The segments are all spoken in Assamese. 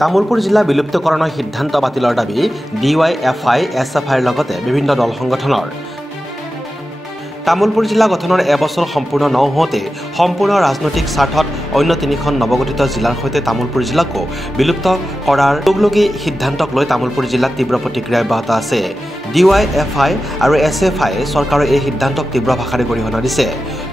তামোলপুৰ জিলা বিলুপ্তকৰণৰ সিদ্ধান্ত বাতিলৰ দাবী D Y F I S F আইৰ লগতে বিভিন্ন দল সংগঠনৰ। তামোলপুৰ জিলা গঠনৰ এবছৰ সম্পূৰ্ণ নহওঁতে সম্পূৰ্ণ ৰাজনৈতিক স্বাৰ্থত অন্য তিনিখন নৱগঠিত জিলাৰ সৈতে তামোলপুৰ জিলাকো বিলুপ্ত কৰাৰ লগলগি সিদ্ধান্তক লৈ তামোলপুৰ জিলাত তীব্ৰ প্ৰতিক্ৰিয়া অব্যাহত আছে। ডি ৱাই এফ আই আৰু এছ এফ আই চৰকাৰৰ এই সিদ্ধান্তক তীব্ৰ ভাষাৰে গৰিহণা দিছে।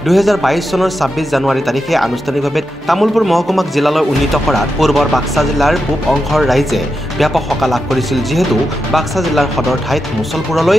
দুহেজাৰ বাইছ চনৰ ছাব্বিছ জানুৱাৰী তাৰিখে আনুষ্ঠানিকভাৱে তামোলপুৰ মহকুমাক জিলালৈ উন্নীত কৰাত পূৰ্বৰ বাক্সা জিলাৰ পূব অংশৰ ৰাইজে ব্যাপক সকাহ লাভ কৰিছিল যিহেতু বাক্সা জিলাৰ সদৰ ঠাইত মুছলপুৰলৈ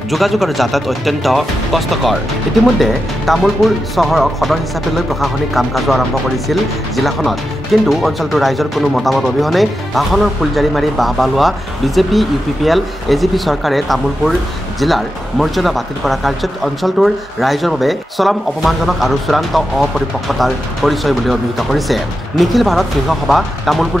যোগাযোগ আৰু যাতায়াত অত্যন্ত কষ্টকৰ। ইতিমধ্যে তামোলপুৰ চহৰক সদৰ হিচাপে লৈ প্ৰশাসনিক কাম কাজো আৰম্ভ কৰিছিল জিলাখনত। কিন্তু অঞ্চলটোৰ ৰাইজৰ কোনো মতামত অবিহনে ভাষণৰ ফুলজাৰি মাৰি বাহবা লোৱা BJP U P P L A G P চৰকাৰে তামোলপুৰ জিলাৰ মৰ্যাদা বাতিল কৰা কাৰ্যত অঞ্চলটোৰ ৰাইজৰ বাবে চৰম অপমানজনক আৰু চূড়ান্ত অপৰিপক্কতাৰ পৰিচয় বুলি অভিহিত কৰিছে। নিখিল ভাৰত কৃষক সভা তামোলপুৰ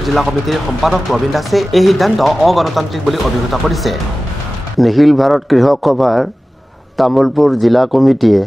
জিলা সমিতিৰ সম্পাদক প্ৰবীণ দাসে এই সিদ্ধান্ত অগণতান্ত্ৰিক বুলি অভিহিত কৰিছে। নিখিল ভাৰত কৃষক সভাৰ তামোলপুৰ জিলা কমিটিয়ে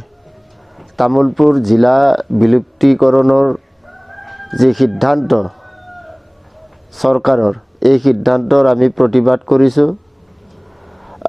তামোলপুৰ জিলা বিলুপ্তিকৰণৰ যি সিদ্ধান্ত চৰকাৰৰ এই সিদ্ধান্তৰ আমি প্ৰতিবাদ কৰিছোঁ।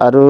আৰু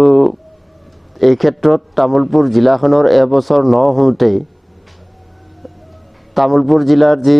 এই ক্ষেত্ৰত তামোলপুৰ জিলাখনৰ এবছৰ ন হওঁতেই তামোলপুৰ জিলাৰ যি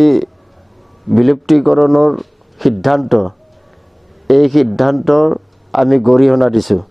বিলুপ্তিকৰণৰ সিদ্ধান্ত এই সিদ্ধান্তৰ আমি গৰিহণা দিছোঁ।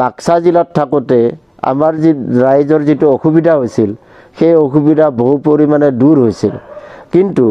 বাক্সা জিলাত থাকোঁতে আমাৰ যি ৰাইজৰ যিটো অসুবিধা হৈছিল সেই অসুবিধা বহু পৰিমাণে দূৰ হৈছিল। কিন্তু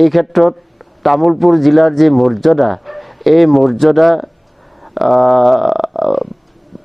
এই ক্ষেত্ৰত তামোলপুৰ জিলাৰ যি মৰ্যাদা এই মৰ্যাদা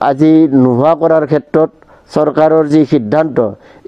আজি নোহোৱা কৰাৰ ক্ষেত্ৰত চৰকাৰৰ যি সিদ্ধান্ত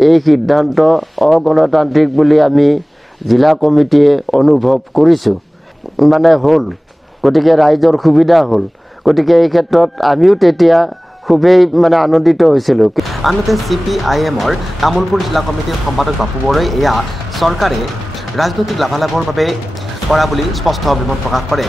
এই সিদ্ধান্ত অগণতান্ত্ৰিক বুলি আমি জিলা কমিটিয়ে অনুভৱ কৰিছোঁ। মানে হ'ল গতিকে ৰাইজৰ সুবিধা হ'ল। গতিকে এই ক্ষেত্ৰত আমিও তেতিয়া খুবেই মানে আনন্দিত হৈছিলোঁ। আনহাতে চি পি আই এমৰ তামোলপুৰ জিলা কমিটিৰ সম্পাদক বাপু বড়োই এয়া চৰকাৰে ৰাজনৈতিক লাভালাভৰ বাবে কৰা বুলি স্পষ্ট অভিমত প্ৰকাশ কৰে।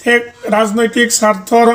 ঠেক ৰাজনৈতিক স্বাৰ্থৰ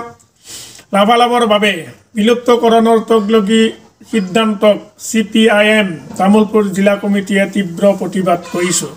লাভালাভৰ বাবে বিলুপ্তকৰণৰ তগলগী সিদ্ধান্তক C P I M Tamulpur জিলা কমিটিয়ে তীব্ৰ প্ৰতিবাদ কৰিছোঁ।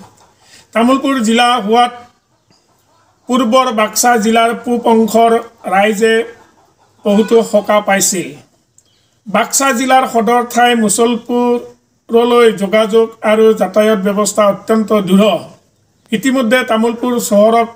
তামোলপুৰ জিলা হোৱাত পূৰ্বৰ বাক্সা জিলাৰ পূব অংশৰ ৰাইজে বহুতো সকাহ পাইছিল। বাক্সা জিলাৰ সদৰ ঠাই মুছলপুৰলৈ যোগাযোগ আৰু যাতায়াত ব্যৱস্থা অত্যন্ত দৃঢ়। ইতিমধ্যে তামোলপুৰ চহৰক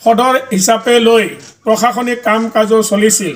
সদৰ হিচাপে লৈ প্ৰশাসনিক কাম কাজো চলিছিল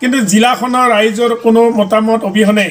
কিন্তু জিলাখনৰ ৰাইজৰ কোনো মতামত অবিহনে।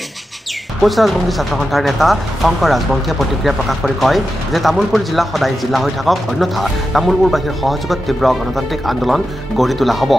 কোচ ৰাজবংশী ছাত্ৰ সন্থাৰ নেতা শংকৰ ৰাজবংশীয়ে প্ৰতিক্ৰিয়া প্ৰকাশ কৰি কয় যে তামোলপুৰ জিলা সদায় জিলা হৈ থাকক অন্যথা তামোলপুৰবাসীৰ সহযোগত তীব্ৰ গণতান্ত্ৰিক আন্দোলন গঢ়ি তোলা হ'ব।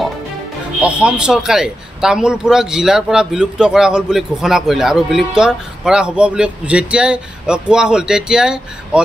অসম চৰকাৰে তামোলপুৰক জিলাৰ পৰা বিলুপ্ত কৰা হ'ল বুলি ঘোষণা কৰিলে আৰু বিলুপ্ত কৰা হ'ব বুলি যেতিয়াই কোৱা হ'ল তেতিয়াই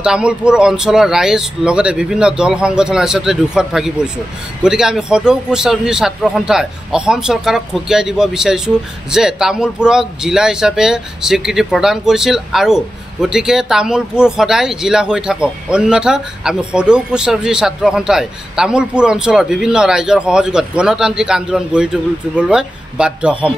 তামোলপুৰ অঞ্চলৰ ৰাইজ লগতে বিভিন্ন দল সংগঠন আচলতে দুখত ভাগি পৰিছোঁ। গতিকে আমি সদৌ কোচ ৰাজবংশী ছাত্ৰ সন্থাই অসম চৰকাৰক সকীয়াই দিব বিচাৰিছোঁ যে তামোলপুৰক জিলা হিচাপে স্বীকৃতি প্ৰদান কৰিছিল আৰু গতিকে তামোলপুৰ সদায় জিলা হৈ থাকক। অন্যথা আমি সদৌ কোচ ৰাজবংশী ছাত্ৰ সন্থাই তামোলপুৰ অঞ্চলৰ বিভিন্ন ৰাইজৰ সহযোগত গণতান্ত্ৰিক আন্দোলন গঢ়ি তুলিবলৈ বাধ্য হ'ম।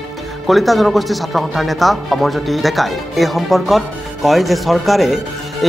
কলিতা জনগোষ্ঠীৰ ছাত্ৰ সন্থাৰ নেতা অমৰজ্যোতি ডেকাই এই সম্পৰ্কত কয় যে চৰকাৰে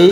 এই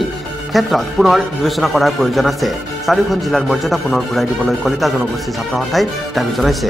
ক্ষেত্ৰত পুনৰ বিবেচনা কৰাৰ প্ৰয়োজন আছে। চাৰিওখন জিলাৰ মৰ্যাদা পুনৰ ঘূৰাই দিবলৈ কলিতা জনগোষ্ঠীৰ ছাত্ৰ সন্থাই দাবী জনাইছে।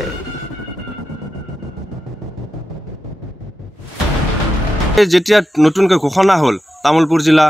যেতিয়া নতুনকৈ ঘোষণা হ'ল তামোলপুৰ জিলা।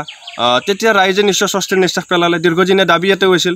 তেতিয়া ৰাইজে নিশ্চয় স্বস্তিৰ নিশ্বাস পেলালে। দীৰ্ঘদিনীয়া দাবী এটাও হৈছিল।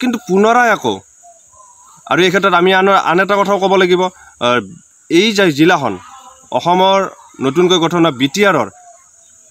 কিন্তু পুনৰাই আকৌ। আৰু এই ক্ষেত্ৰত আমি আন আন এটা কথাও ক'ব লাগিব। এই যে জিলাখন অসমৰ নতুনকৈ গঠন হোৱা বি টি আৰৰ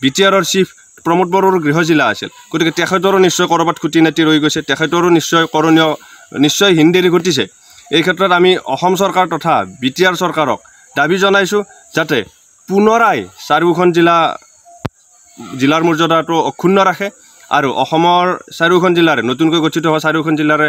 বি টি আৰৰ চিফ প্ৰমোদ বড়োৰ গৃহ জিলা আছিল। গতিকে তেখেতৰো নিশ্চয় ক'ৰবাত খুটি নাতি ৰৈ গৈছে। তেখেতৰো নিশ্চয় কৰণীয় নিশ্চয় হিন্দেৰি ঘটিছে। এই ক্ষেত্ৰত আমি অসম চৰকাৰ তথা বি টি আৰ চৰকাৰক দাবী জনাইছোঁ যাতে পুনৰাই চাৰিওখন জিলা জিলাৰ মৰ্যাদাটো অক্ষুণ্ণ ৰাখে আৰু অসমৰ চাৰিওখন জিলাৰে নতুনকৈ গঠিত হোৱা চাৰিওখন জিলাৰে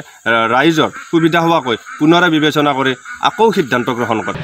ৰাইজৰ সুবিধা হোৱাকৈ পুনৰাই বিবেচনা কৰি আকৌ সিদ্ধান্ত গ্ৰহণ কৰে।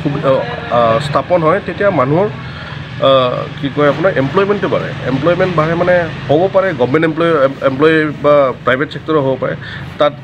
স্থাপন হয় তেতিয়া মানুহৰ কি কয় আপোনাৰ এমপ্লয়মেণ্টটো বাঢ়ে। এমপ্লয়মেণ্ট বাঢ়ে মানে হ'ব পাৰে গভমেণ্ট এমপ্লয় এমপ্লয় বা প্ৰাইভেট ছেক্টৰো হ'ব পাৰে। তাত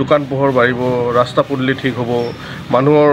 দোকান পোহৰ বাঢ়িব ৰাস্তা পদূলি ঠিক হ'ব মানুহৰ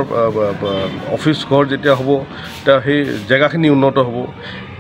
অফিচ ঘৰ যেতিয়া হ'ব তেতিয়া সেই জেগাখিনি উন্নত হ'ব।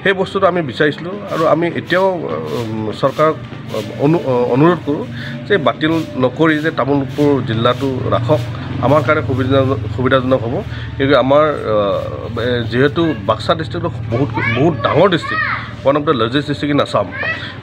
সেই বস্তুটো আমি বিচাৰিছিলোঁ আৰু আমি এতিয়াও চৰকাৰক অনু অনুৰোধ কৰোঁ যে বাতিল নকৰি যে তামোলপুৰ জিলাটো ৰাখক। আমাৰ কাৰণে সুবিধা সুবিধাজনক হ'ব। কিয়নো আমাৰ যিহেতু বাক্সা ডিষ্ট্ৰিক্টটো বহুত বহুত ডাঙৰ district one of the largest district in Assam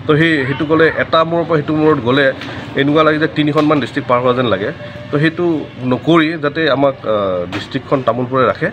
তো সেই সেইটো গ'লে এটা মূৰৰ পৰা সেইটো মূৰত গ'লে এনেকুৱা লাগে যে তিনিখনমান ডিষ্ট্ৰিক্ট পাৰ হোৱা যেন লাগে। তো সেইটো নকৰি যাতে আমাক ডিষ্ট্ৰিক্টখন তামোলপুৰে ৰাখে।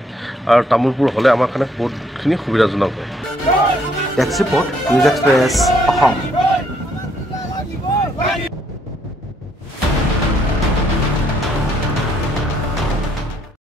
আৰু তামোলপুৰ হ'লে আমাৰ কাৰণে বহুতখিনি সুবিধাজনক হয়। Desk report news express Assam